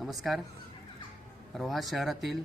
नमस्कार. रोहा शहरातील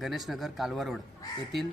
गणेशनगर कालवा रोड येथील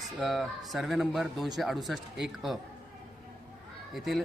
स- सर्वे नंबर दोनशे अडुसष्ट एक अ येथील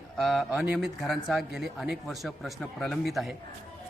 अनियमित घरांचा गेले अनेक वर्ष प्रश्न प्रलंबित आहे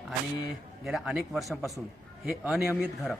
आणि गेल्या अनेक वर्षांपासून हे अनियमित घरं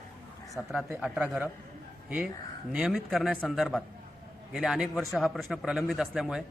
सतरा ते अठरा घरं हे नियमित करण्यासंदर्भात गेले अनेक वर्ष हा प्रश्न प्रलंबित असल्यामुळे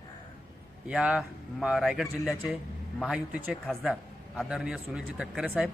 या मा रायगड जिल्ह्याचे महायुतीचे खासदार आदरणीय सुनीलजी तटकरे साहेब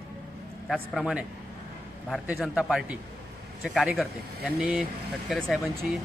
त्याचप्रमाणे भारतीय जनता पार्टीचे कार्यकर्ते यांनी तटकरे साहेबांची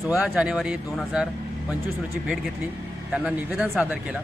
सोळा जानेवारी दोन हजार पंचवीस रोजी भेट घेतली. त्यांना निवेदन सादर केलं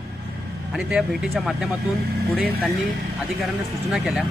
आणि त्या भेटीच्या माध्यमातून पुढे त्यांनी अधिकाऱ्यांना सूचना केल्या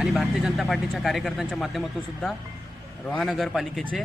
आणि भारतीय जनता पार्टीच्या कार्यकर्त्यांच्या माध्यमातून सुद्धा रोहा नगरपालिकेचे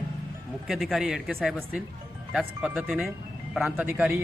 मुख्याधिकारी येडके साहेब असतील त्याच पद्धतीने प्रांताधिकारी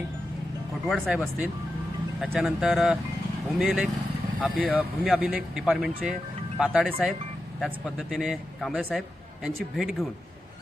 खोटवड साहेब असतील. त्याच्यानंतर भूमिलेख अभि भूमी अभिलेख डिपार्टमेंटचे पाताडे साहेब त्याच पद्धतीने कांबळे साहेब यांची भेट घेऊन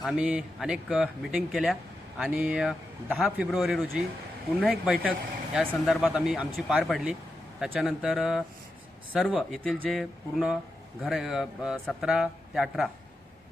आम्ही अनेक मीटिंग मिटिंग केल्या आणि दहा फेब्रुवारी रोजी पुन्हा एक बैठक या संदर्भात आम्ही आमची पार पडली. त्याच्यानंतर सर्व येथील जे पूर्ण घर सतरा ते अठरा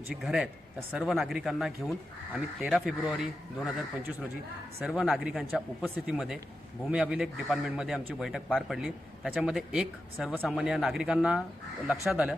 जी घरं आहेत त्या सर्व नागरिकांना घेऊन आम्ही तेरा फेब्रुवारी दोन हजार पंचवीस रोजी सर्व नागरिकांच्या उपस्थितीमध्ये भूमी अभिलेख डिपार्टमेंटमध्ये आमची बैठक पार पडली. त्याच्यामध्ये एक सर्वसामान्य नागरिकांना लक्षात आलं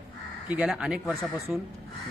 की गेल्या अनेक वर्षापासून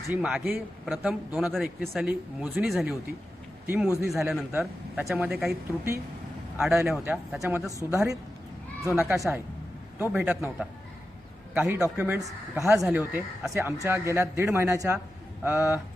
जी मागे प्रथम दोन हजार एकवीस साली मोजणी झाली होती ती मोजणी झाल्यानंतर त्याच्यामध्ये काही त्रुटी आढळल्या होत्या. त्याच्यामध्ये सुधारित जो नकाशा आहे तो भेटत नव्हता. काही डॉक्युमेंट्स गहाळ झाले होते. असे आमच्या गेल्या दीड महिन्याच्या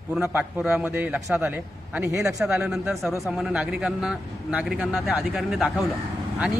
पूर्ण पाठपुराव्यामध्ये लक्षात आले. आणि हे लक्षात आल्यानंतर सर्वसामान्य नागरिकांना नागरिकांना त्या अधिकाऱ्यांनी दाखवलं. आणि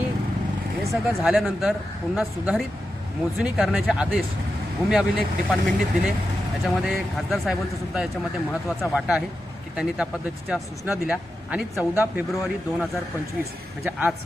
हे सगळं झाल्यानंतर पुन्हा सुधारित मोजणी करण्याचे आदेश भूमी अभिलेख डिपार्टमेंटने दिले. याच्यामध्ये खासदार साहेबांचा सुद्धा याच्यामध्ये महत्त्वाचा वाटा आहे की त्यांनी त्या पद्धतीच्या सूचना दिल्या. आणि चौदा फेब्रुवारी दोन हजार पंचवीस म्हणजे आज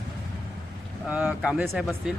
कांबळे साहेब असतील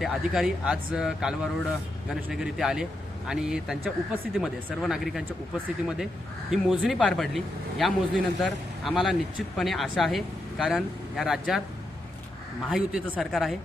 ते अधिकारी आज कालवा रोड गणेशनगर इथे आले. आणि त्यांच्या उपस्थितीमध्ये सर्व नागरिकांच्या उपस्थितीमध्ये ही मोजणी पार पडली. या मोजणीनंतर आम्हाला निश्चितपणे आशा आहे कारण या राज्यात महायुतीचं सरकार आहे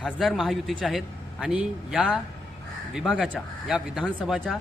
खासदार महायुतीचे आहेत आणि या विभागाच्या या विधानसभाच्या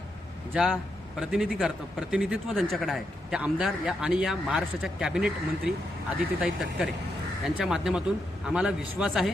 ज्या प्रतिनिधी करत प्रतिनिधित्व त्यांच्याकडे आहे त्या आमदार या आणि या महाराष्ट्राच्या कॅबिनेट मंत्री आदित्यताई तटकरे यांच्या माध्यमातून आम्हाला विश्वास आहे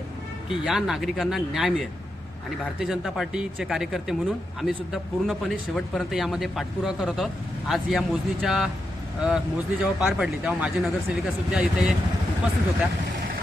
की या नागरिकांना न्याय मिळेल. आणि भारतीय जनता पार्टीचे कार्यकर्ते म्हणून आम्ही सुद्धा पूर्णपणे शेवटपर्यंत यामध्ये पाठपुरावा करत आहोत. आज या मोजणीच्या मोजणी जेव्हा पार पडली तेव्हा माझी नगरसेविकासुद्धा इथे उपस्थित होत्या.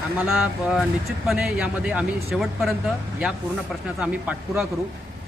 आम्हाला निश्चितपणे यामध्ये आम्ही शेवटपर्यंत या पूर्ण प्रश्नाचा आम्ही पाठपुरावा करू.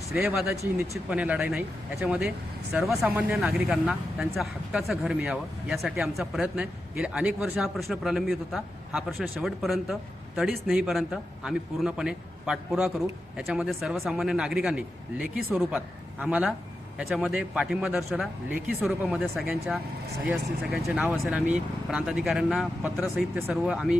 श्रेयवादाची ही निश्चितपणे लढाई नाही. याच्यामध्ये सर्वसामान्य नागरिकांना त्यांचं हक्काचं घर मिळावं यासाठी आमचा प्रयत्न आहे. गेले अनेक वर्ष हा प्रश्न प्रलंबित होता. हा प्रश्न शेवटपर्यंत तडीच नाहीपर्यंत आम्ही पूर्णपणे पाठपुरावा करू. याच्यामध्ये सर्वसामान्य नागरिकांनी लेखी स्वरूपात आम्हाला याच्यामध्ये पाठिंबा दर्शवला. लेखी स्वरूपामध्ये सगळ्यांच्या सही असतील सगळ्यांचे नाव असेल आम्ही प्रांताधिकाऱ्यांना पत्रसहित ते सर्व आम्ही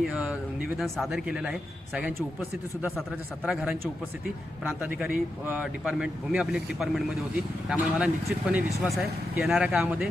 निवेदन सादर केलेलं आहे. सगळ्यांची उपस्थितीसुद्धा सतराच्या सतरा घरांची उपस्थिती प्रांताधिकारी डिपार्टमेंट भूमी अभिलेख डिपार्टमेंटमध्ये होती. त्यामुळे मला निश्चितपणे विश्वास आहे की येणाऱ्या काळामध्ये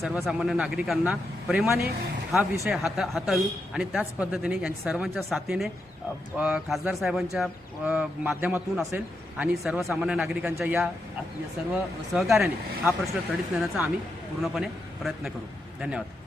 सर्वसामान्य नागरिकांना प्रेमाने हा विषय हाता हाताळू आणि त्याच पद्धतीने यांच्या सर्वांच्या साथीने खासदार साहेबांच्या माध्यमातून असेल आणि सर्वसामान्य नागरिकांच्या या या सर्व सहकार्याने हा प्रश्न तडीत नेण्याचा आम्ही पूर्णपणे प्रयत्न करू. धन्यवाद.